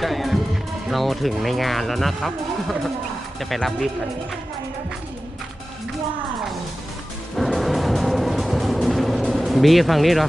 ใกล้นะเราถึงในงานแล้วนะครับ จะไปรับวิกกันบีฝั่งนี้เหรอ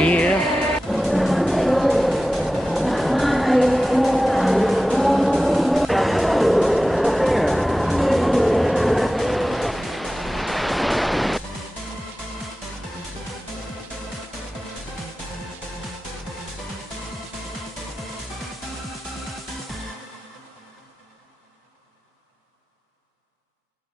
บีเหรอ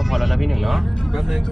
ก็พอแล้วนะพี่หนึ่งเนาะแป๊บนึง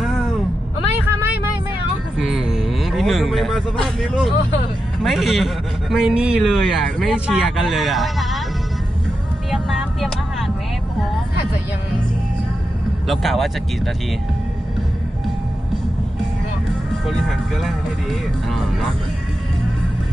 อ้าวไม่ค่ะไม่ไม่ไม่เอาอืมพี่หนึ่งทำไมเนี่ยมาสภาพนี้ลูกไม่ไม่นี่เลยอะ ไม่เชียร์กันเลยอะ เตรียมน้ำเตรียมอาหารไว้ให้พร้อมอาจจะยังเรากะว่าจะกี่นาทีบริหารเกลือแร่ให้ดีอ่าเนาะ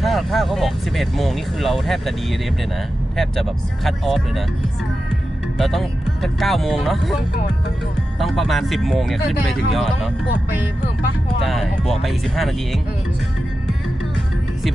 ถ้าถ้าเขาบอก 11 โมงนี่คือเราแทบจะดีเดฟเลยนะ แทบจะแบบคัตออฟเลยนะ เราต้องก็9โมงเนาะช่วงก่อนต้องประมาณ 10 โมงเนี่ยขึ้นไปถึงยอดเนาะบวกไปเพิ่มปะเพราะว่าใช่บวกไปอีก 15 นาทีเองเออ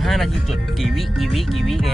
15 นาทีจุดกี่วิกี่วิกี่วิไง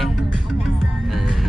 อืม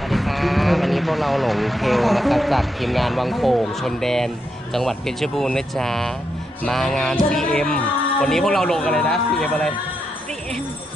สวัสดีครับวันนี้พวกเราหลงเทลนะครับจากทีมงานวังโป่งชนแดน จังหวัดเพชรบูรณ์นะจ๊ะ มางาน CM วันนี้พวกเราลงอะไรนะ CM อะไร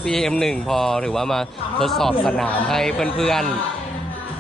CM 1พอถือว่ามาทดสอบสนามให้เพื่อนๆ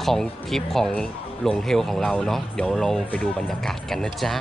ของทริปของหลงเทลของเราเนาะเดี๋ยวเราไปดูบรรยากาศกันนะจ๊ะ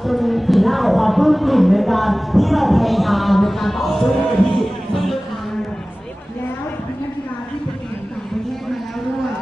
เป็นผีหน้าของความปลื้มปริ่มในการที่เราพยายามในการต่อสู้ในที่สุดแล้วเป็นนักกีฬาที่ไปแข่งต่างประเทศมาแล้วด้วย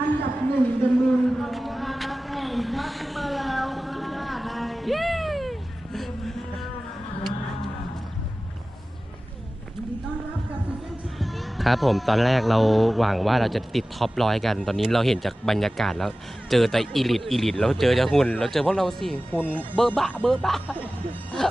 อันดับหนึ่งเดอะมือเรามาแข่งนัดมาแล้วค่ะในยินดีต้อนรับกับซีซั่นที่ ครับผมตอนแรกเราหวังว่าเราจะติดท็อปร้อยกัน ตอนนี้เราเห็นจากบรรยากาศแล้ว เจอแต่อีลิทอีลิทแล้วเจอแต่หุ่นแล้วเจอพวกเราสิหุ่นเบอร์บะเบอร์บะ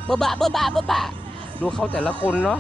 เบอร์บะเบอร์บะเบอร์บะดูเขาแต่ละคนเนาะ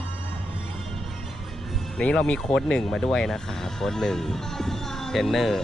นี้เรามีโค้ดหนึ่งมาด้วยนะคะโค้ดหนึ่งเทรนเนอร์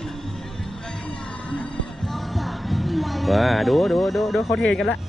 ว้าดูดูดูดูเขาเทรนกันละ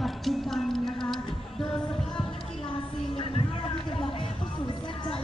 ปัจจุบันนะคะ เข้าสู่เส้นชัย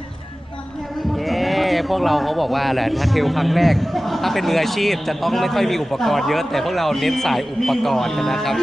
ตอนแรกที่เย้พวกเราเขาบอกว่าแหละถ้าเทรลครั้งแรก ถ้าเป็นมืออาชีพจะต้องไม่ค่อยมีอุปกรณ์เยอะ แต่พวกเราเน้นสายอุปกรณ์กันนะครับ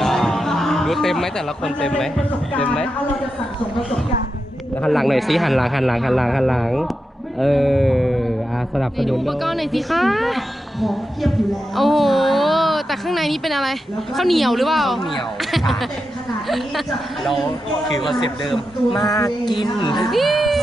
อ่าดูเต็มไหมแต่ละคนเต็มไหมเต็มไหมเราจะสั่งสมประสบการณ์แล้วหันหลังหน่อยสิหันหลังหันหลังหันหลังหันหลัง เอออาสลับไหสนดูนุนอุปกรณ์หน่อยสิคะของเทียบอยู่แล้วโอ้โหแต่ข้างในนี้เป็นอะไรข้าวเหนียวหรือเปล่าเหนียว ขนาดนี้จะไม่เราคือคอนเซ็ปต์เดิม มากิน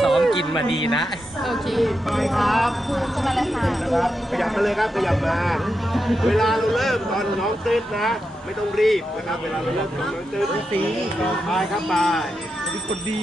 ซ้อมกินมาดีนะ โอเคนะครับขยับมาเลยครับขยับมา เวลาเราเริ่มตอนน้องตื้นนะ ไม่ต้องรีบนะครับ เวลาเราเริ่มตอนน้องตื้นสีไปครับไปมีคนดี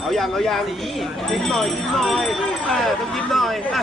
เอาอย่างเอาอย่างยิ้มหน่อยยิ้มหน่อยอ่าต้องยิ้มหน่อยอ่า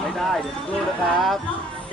ไม่ได้เดี๋ยวสักครู่นะครับ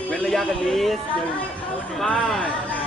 เว้นระยะกันนิดหนึ่งไปเอาหรือยัง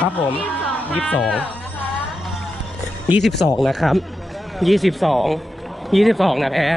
ครับผมยี่สิบสองยี่สิบสองนะครับยี่สิบสองยี่สิบสองนะแพ้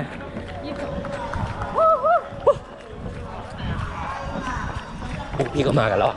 พี่ก็มากันแล้ว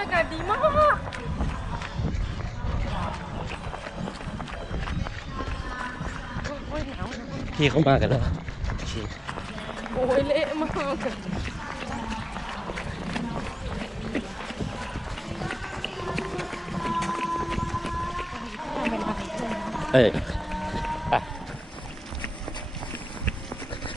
อากาศดีมากพี่เขามากันแล้วโอ้ย เอ้ยไป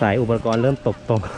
สายอุปกรณ์เริ่มตกตรงข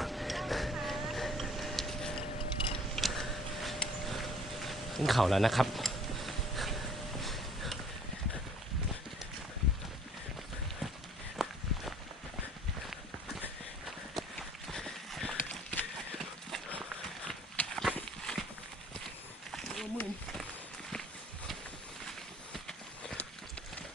ึ้นเขาแล้วนะครับ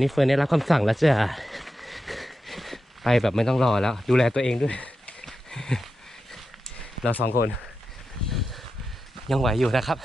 นนี้เฟิร์นได้รับคำสั่งแล้วจ้ะไปแบบไม่ต้องรอแล้ว ดูแลตัวเองด้วย เราสองคน ยังไหวอยู่นะครับ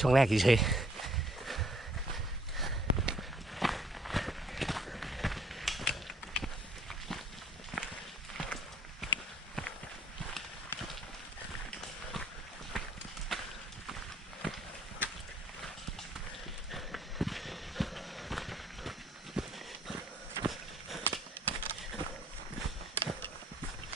ช่วงแรกเฉยๆ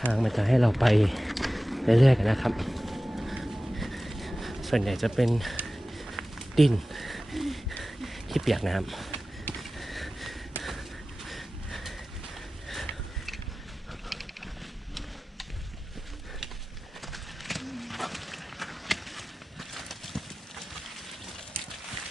ทางมันจะให้เราไปเรื่อยๆกันนะครับ ส่วนใหญ่จะเป็นดินที่เปียกน้ำ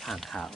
ห่างขาว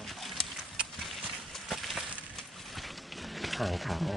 ห่างขาว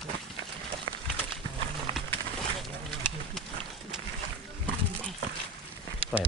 สวย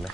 ไหม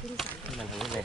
ขึ้นมาทางนี้เลย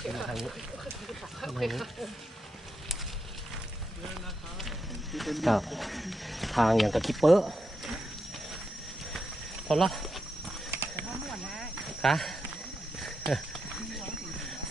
ขึ้นมาทางนี้ขึ้นมาทางนี้ครับทางอย่างกับคิปเปอร์พอละคะ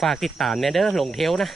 ฝากติดตามเนี่ยเด้อลงเทลนะ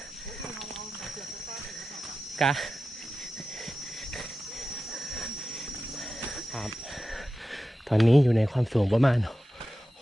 กะครับ ตอนนี้อยู่ในความสูงประมาณ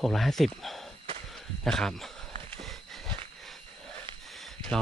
650 นะครับ เรา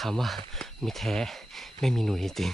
คำว่ามีแท้ไม่มีหนูจริง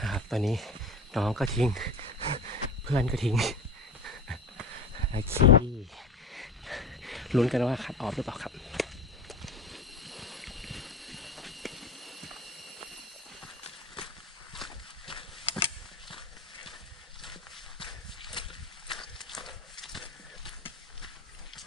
นะครับ ตอนนี้น้องก็ทิ้ง เพื่อนก็ทิ้งไอคีลุ้นกันว่าคัดออฟหรือเปล่าครับ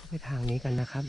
ไปทางนี้กันนะครับ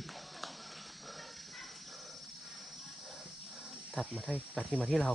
ตัดมาที่ตัดที่มาที่เรา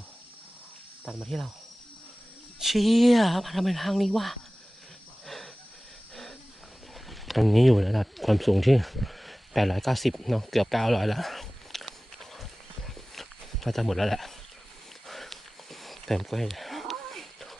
ตัดมาที่เรา เชี่ยมาทำไมทางนี้วะตอนนี้อยู่ระดับความสูงที่ 890 เนาะเกือบ 900 แล้วน่าจะหมดแล้วแหละเต็มก้อยเลย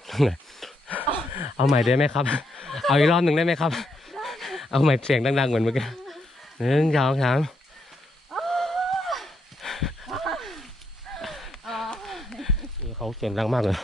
ตรงไหนเอาใหม่ได้ไหมครับ เอาอีกรอบหนึ่งได้ไหมครับ เอาใหม่เสียงดังๆเหมือนเมื่อกี้ หนึ่งสองสามนี่เขาเสียงดังมากเลย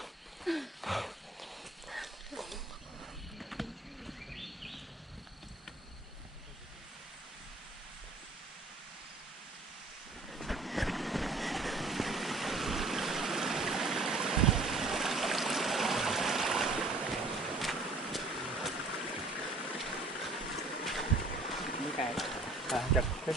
จะขึ้นไปทั้งรอบไหมหรือ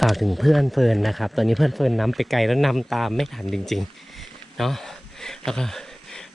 ฝากถึงเพื่อนเฟิร์นนะครับ ตอนนี้เพื่อนเฟิร์นนำไปไกลแล้วนำตามไม่ทันจริงๆ เนาะแล้วก็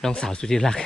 น้องสาวสุธิรักษ์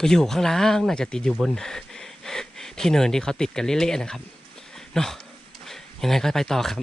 ก็อยู่ข้างล่างน่าจะติดอยู่บนที่เนินที่เขาติดกันเละๆนะครับ เนาะยังไงก็ไปต่อครับ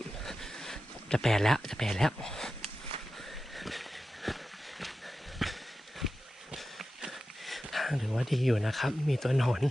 จะแปดแล้วจะแปดแล้วทางถือว่าดีอยู่นะครับ มีตัวหนอน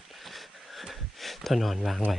ตัวหนอนวางไว้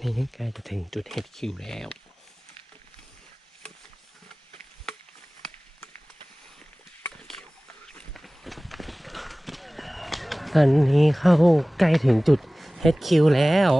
นี่ใกล้จะถึงจุดเห็ดคิวแล้วตอนนี้เข้าใกล้ถึงจุด HQ แล้ว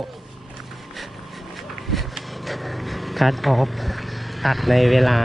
คัดออฟตัดในเวลา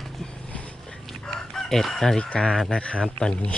11นาฬิกานะครับ ตอนนี้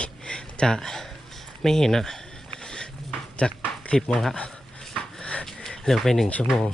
จะไม่เห็นอะจะ คลิปโมงละเหลือไปหนึ่งชั่วโมง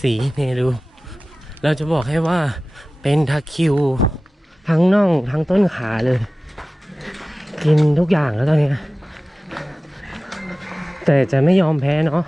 สีเนี่ยดูเราจะบอกให้ว่าเป็นทาคิว ทั้งน่องทั้งต้นขาเลย กินทุกอย่างแล้วตอนนี้ แต่จะไม่ยอมแพ้เนาะ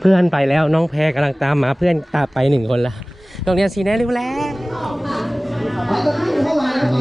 เพื่อนไปแล้วน้องแพ้กำลังตามมาเพื่อนตามไปหนึ่งคนละโรงเรียสีแน่ร็วแล้ว ค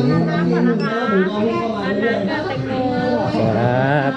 รับ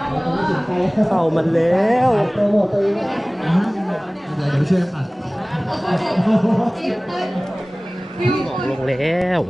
เข้ามันแล้วเดี๋ยวช่วยอัดออกลงแล้ว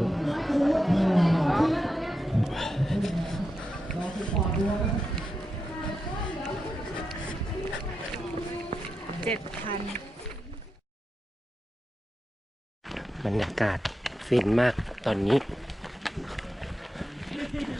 เจ็ดพันบรรยากาศฟินมากตอนนี้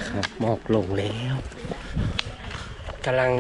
ครับหมอกลงแล้วกำลัง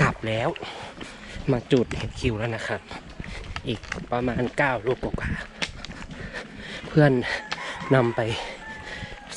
กลับแล้ว มาจุดเห็ดคิวแล้วนะครับ อีกประมาณ 9 ลูกกว่าๆเพื่อนนำไป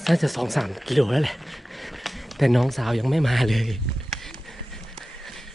น่าจะสองสามกิโลแล้วแหละ แต่น้องสาวยังไม่มาเลย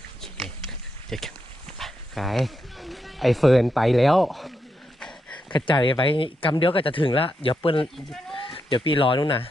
โอเคเจอกันไปไอเฟิร์นไปแล้วกระจายไปกำเดียวก็จะถึงแล้ว เดี๋ยวเปิ้ล เดี๋ยวปีรอนู่นนะ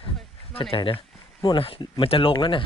กระจายเด้อนู่นนะมันจะลงแล้วเนี่ย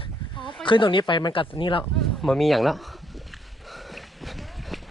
ขึ้นตรงนี้ไปมันกัดนี่แล้วมันมีอย่างแล้ว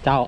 เจ้า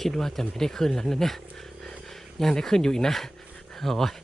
คิดว่าจะไม่ได้ขึ้นแล้วนะเนี่ย ยังได้ขึ้นอยู่อีกนะโอ้ย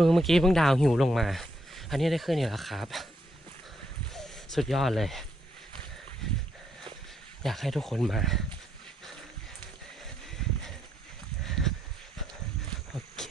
พิ่งเมื่อกี้เพิ่งดาวหิวลงมา อันนี้ได้ขึ้นนี่แล้วครับ สุดยอดเลย อยากให้ทุกคนมา โอเค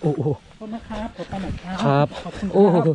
โอ้โหขอบคุณนะครับขอบคุณนะครับครับขอบคุณโอ้คโหรับ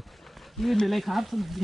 ยื่นไปเลยครับสนุกดี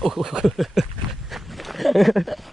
โอ้โหโอ้โห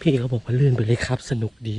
พี่เขาบอกว่าลื่นไปเลยครับ สนุกดี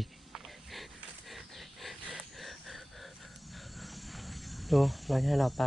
ดูมาให้เราไป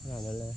ขนาดนั้นเลย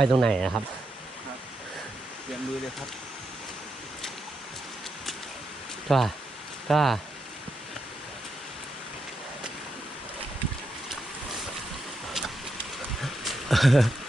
ไปตรงไหนนะครับเตรียมมือเลยครับก็ก็แล้ว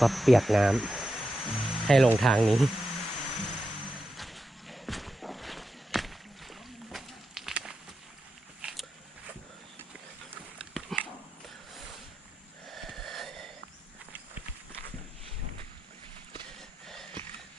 ก็เปียกน้ำให้ลงทางนี้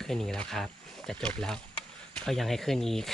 ขึ้นอีกแล้วครับ จะจบแล้ว ก็ยังให้ขึ้นอีก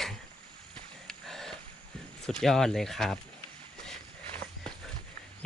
สุดยอดเลยครับ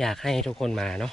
อยากให้ทุกคนมาเนาะ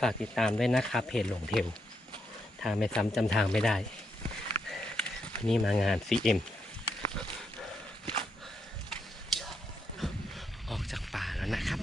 ฝากติดตามด้วยนะครับเพจหลงเทวทางไม่ซ้ำจำทางไม่ได้ วันนี้มางาน CM ออกจากป่าแล้วนะครับ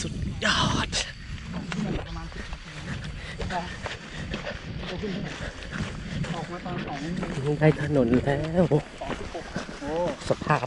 สุดยอดออกมาตอนสองได้ถนนแล้วโอ้สภาพ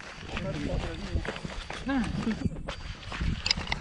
น่า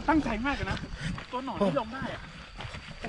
ตั้งใจมากเลยนะ ตัวหนอนที่ลงได้อะ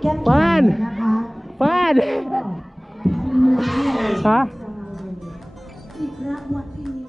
แก้มบ้านนะคะบ้านฮะอีกรางวัลที่มี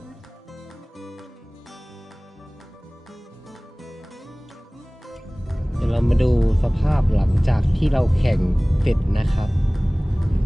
เดี๋ยวเรามาดูสภาพหลังจากที่เราแข่งเสร็จนะครับ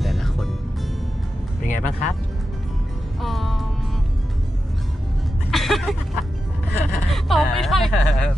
แต่ละคนเป็นไงบ้างครับอ๋อตอบไม่ได้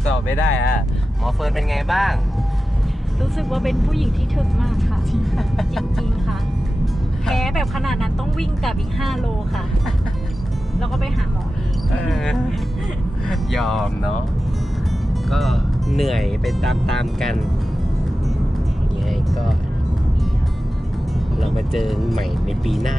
ตอบไม่ได้อะหมอเฟิร์นเป็นไงบ้าง รู้สึกว่าเป็นผู้หญิงที่ถึกมากค่ะ จริงๆค่ะ แพ้แบบขนาดนั้นต้องวิ่งกลับอีก5โลค่ะ แล้วก็ไปหาหมอเองเออยอมเนาะก็เหนื่อยไปตามๆกันยังไงก็ เรามาเจอใหม่ในปีหน้า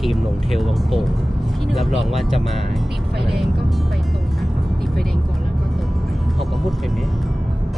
ทีมลงเทลวังโป่งที่หนึ่งรับรองว่าจะมาติดไฟแดงก็ไปตรงนะคะติดไฟแดงก่อนแล้วก็ตรงเขาก็พูดไปไหมเ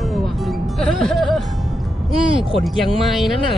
ออว่ะลืมอืมขนยังไม่นั่นน่ะ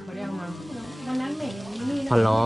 เขาได้เอามาพอล้อ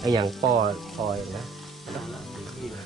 ไออย่างปอปอยนะ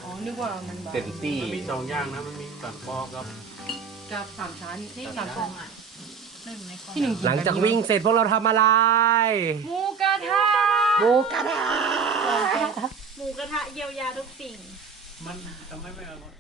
อ๋อนึกว่ามันแบบเต็มที่มีสองอย่างนะ มันมีสันปอกับกับสามชั้นที่สามกชั้อนงอะหนึ่งในกองที่หนึ่งหลังจากวิ่งเสร็จพวกเราทำอะไรหมูกระทะหมูกระทะ หมูกระทะเยียวยาทุกสิ่ง มันทำให้ไม่อร่อย